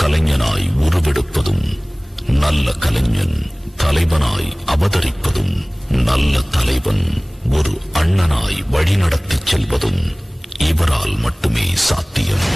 கலைஞனாய் உருவெடுப்பதும் நல்ல கலைஞன் தலைவனாய் அவதரிப்பதும் நல்ல தலைவன் ஒரு அண்ணனாய் வழிநடத்திச் செல்வதும் இவரால் மட்டுமே சாத்தியம்.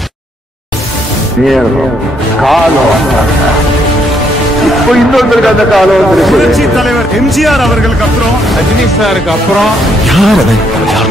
இப்போ இன்னொருத்தருக்கு அந்த காலம் புரட்சி தலைவர் எம்ஜிஆர் அவர்களுக்கு அப்புறம் ரஜினி சாருக்கு அப்புறம். யாருன்னு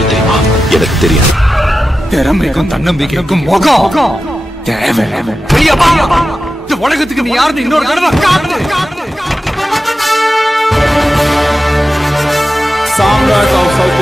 தெரியுமா? எனக்கு தெரியாது. திறமைக்கும் தன்னம்பிக்கைக்கும் முகம். தேவை வா. இந்த உலகத்துக்கு நீ யாருன்னு இன்னொரு தடவை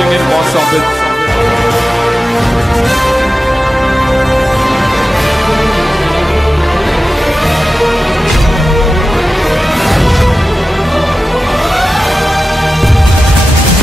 Indian box office.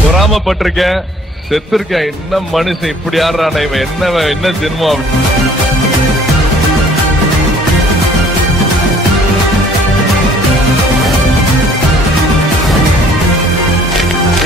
பொறாமப்பட்டிருக்கேன் செத்துருக்கேன். என்ன மனுஷன் இப்படி ஆடுறான? இவன் என்ன என்ன ஜென்மம்? அப்படி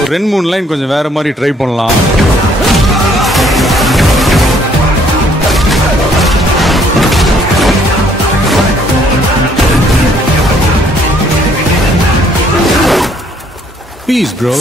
ஒரு ரெண்டு மூணு லைன் கொஞ்சம் வேற மாதிரி ட்ரை பண்ணலாம். Peace bro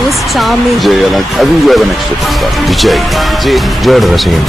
most charming. Vijay அது நெக்ஸ்ட் விஜய் விஜய் விஜயோட ரசிகன்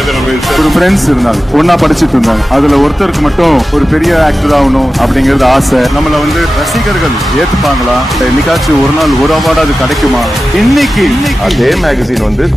ஒரு ஃப்ரெண்ட்ஸ் இருந்தாங்க. ஒன்னா படிச்சிட்டு இருந்தாங்க. அதுல ஒருத்தருக்கு மட்டும் ஒரு பெரிய ஆக்டர் ஆகணும் அப்படிங்கறது ஆசை. நம்மள வந்து ரசிகர்கள் ஏத்துப்பாங்களா? என்னைக்காச்சும் ஒரு நாள் ஒரு அவார்டு அது கிடைக்குமா? இன்னைக்கு. அதே மேகசின் வந்து